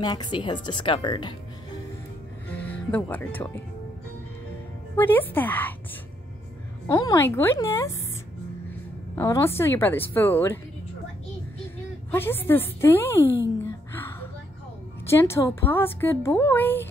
Maxie has discovered the water toy. What is that? Oh my goodness! Oh, don't steal your brother's food. What is this thing? Gentle paws, good boy.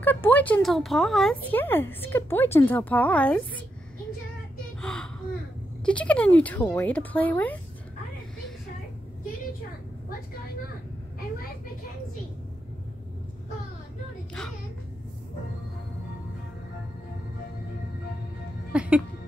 Good boy, gentle paws. Yes, good boy, gentle paws. Did you get a new toy to play with? I don't think so. What's going on? And where's Mackenzie? Oh, not again.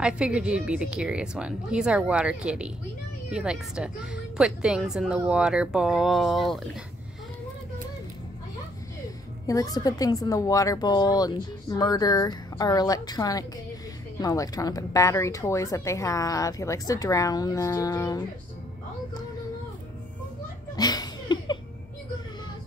I figured you'd be the curious one. He's our water kitty. We know you. He likes to put things in the water bowl. and oh, I want to go in. I have to. He likes to put things in the water bowl and murder our electronic, not electronic, but battery toys that they have. He likes to drown them.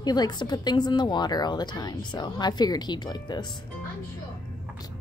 He likes to put things in the water all the time, so I figured he'd like this.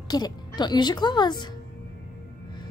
Get it. Don't use your claws.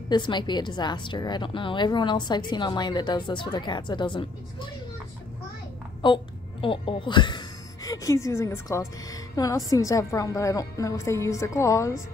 This might be a disaster. I don't know. Everyone else I've seen online that does this with their cats, it doesn't. It's what he wants to play. Oh, oh, oh. He's using his claws. No one else seems to have a problem, but I don't know if they use their claws.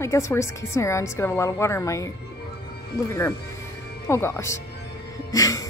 I guess worst case scenario, I'm just gonna have a lot of water in my living room. Oh gosh.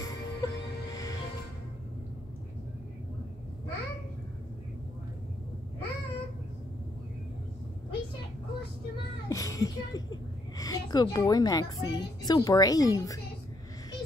Good boy, Maxie. So brave.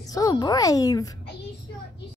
So brave.